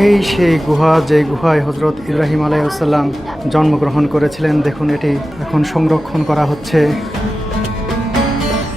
এই সেই গুহা যে গুহায় হজরত ইব্রাহিম আলাইসাল্লাম জন্মগ্রহণ করেছিলেন, দেখুন এটি এখন সংরক্ষণ করা হচ্ছে।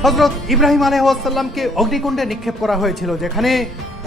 হজরত ইব্রাহিম আলহাসাল্লামকে অগ্নিকুণ্ডে নিক্ষেপ করা হয়েছিল, যেখানে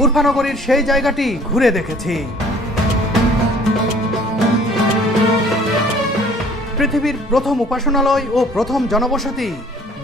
উরফানগরীর সেই জায়গাটি ঘুরে দেখেছি। পৃথিবীর প্রথম উপাসনালয় ও প্রথম জনবসতি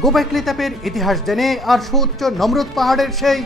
গোবেকলি ইতিহাস জেনে আর সুউচ্চ নমরুদ পাহাড়ের সেই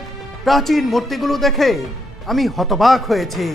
প্রাচীন মূর্তিগুলো দেখে আমি হতবাক হয়েছি।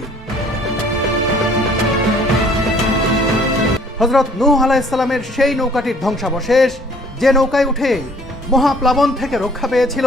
হজরত নূহ আলাইসাল্লামের সেই নৌকাটির ধ্বংসাবশেষ, যে নৌকায় উঠে মহাপ্লাবন থেকে রক্ষা পেয়েছিল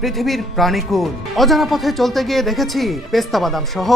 পৃথিবীর প্রাণীকুল। অজানা পথে চলতে গিয়ে দেখেছি পেস্তা বাদাম সহ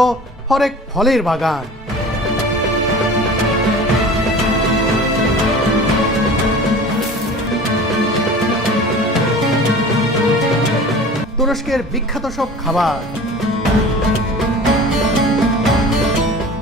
হরেক ফলের বাগান। তুরস্কের বিখ্যাত সব খাবার